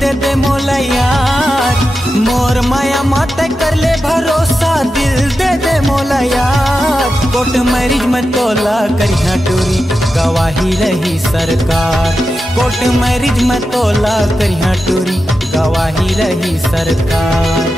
दे दे मोला यार मोर माया मत कर ले भरोसा दिल दे दे मोला यार कोर्ट मैरिज में तोला करिया टूरी, गवाही रही सरकार। कोर्ट मैरिज में तोला करिया टूरी, गवाही रही सरकार।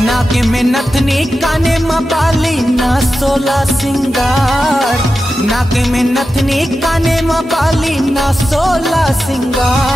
नाक में नथनी, काने में बाली, ना सोला सिंगार। नाक में नथनी, काने में बाली, ना सोला सिंगार।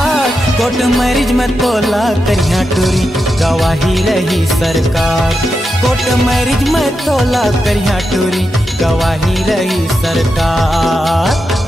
कोर्ट मरीज़ में तोला करिया टूरी, गवाही रही सरकार। कोर्ट मरीज़ में तोला करिया टूरी, गवाही रही सरकार।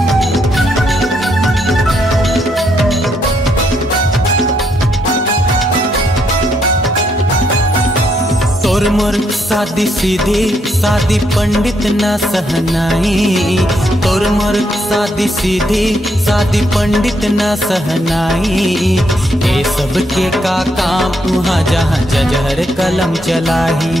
तोर मोर शादी सीधी शादी पंडित ना सहनाई। तोर मोर शादी सीधी शादी पंडित ना सहनाई। ये सब के का काम वहाँ जहाँ जजहर कलम चलाही।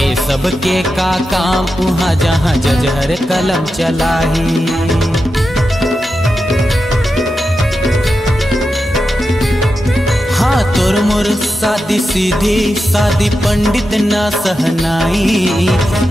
ये सब के का काम वहाँ जहाँ जजहर कलम चलाही। मोर शादी सीधी शादी पंडित ना सहनाई।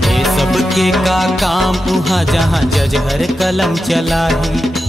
ये सब के का काम वहाँ जहाँ जज हर कलम चलाही।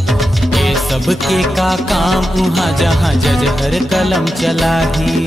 ये सब के काम वहाँ जहाँ जज हर कलम चलाही।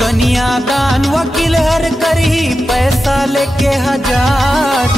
कन्यादान वकील हर करही, पैसा लेके हज़ार।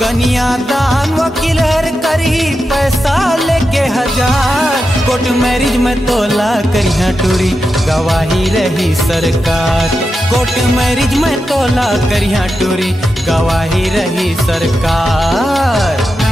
कन्यादान वकील हर करही, पैसा लेके हज़ार। कोर्ट मैरिज में तोला करिया टूरी गवाही रही सरकार। कोर्ट मैरिज में तोला करिया टूरी गवाही रही सरकार।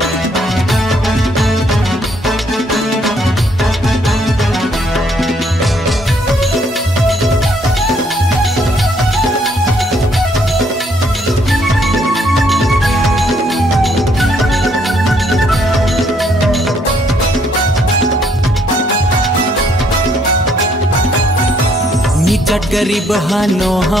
निचट गरीब हानो हो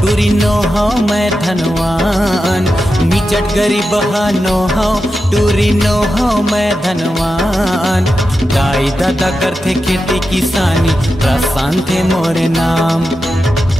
टूरी नो हो, मैं धनवान। निचट गरीब हानो हो टूरी नो हो, मैं धनवान। दाई दादा करते खेती किसानी, प्रशांत थे मोरे नाम।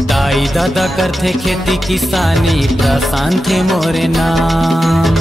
दाई दादा करते खेती किसानी, प्रशांत थे मोरे नाम।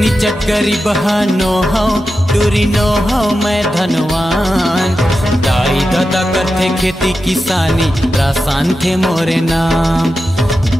निचट गरीब हानो हो टूरी नो हो मैं धनवान। दाई दादा करते खेती किसानी, प्रासान थे मोरे नाम।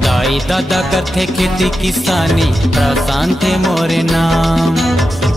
दाई दादा करते खेती किसानी, प्रासान थे मोरे नाम।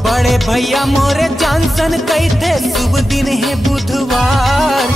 बड़े भैया मोरे जानसन कहते शुभ दिन है बुधवार।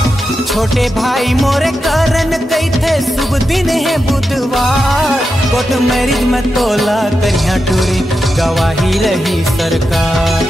छोटे भाई मोरे करण कहते शुभ दिन है बुधवार। कोर्ट मैरिज में तोला करिया टूरी, गवाही रही सरकार।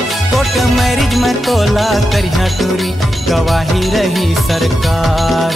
कोर्ट मैरिज में तोला करिया टूरी, गवाही रही सरकार।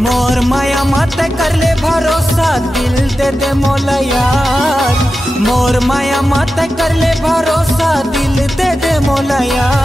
मोर माया मत कर ले भरोसा, दिल दे दे मोला यार। मोर माया मत कर ले भरोसा, दिल दे दे मोला यार।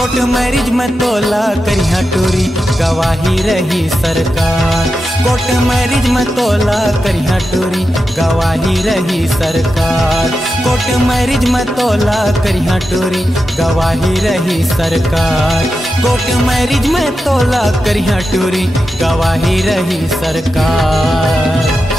कोर्ट मैरिज में तोला करिया टूरी गवाही रही सरकार। कोर्ट मैरिज में तोला करिया टूरी गवाही रही सरकार। कोर्ट मैरिज में तोला करिया टूरी गवाही रही सरकार। कोर्ट मैरिज में तोला करिया टूरी गवाही रही सरकार।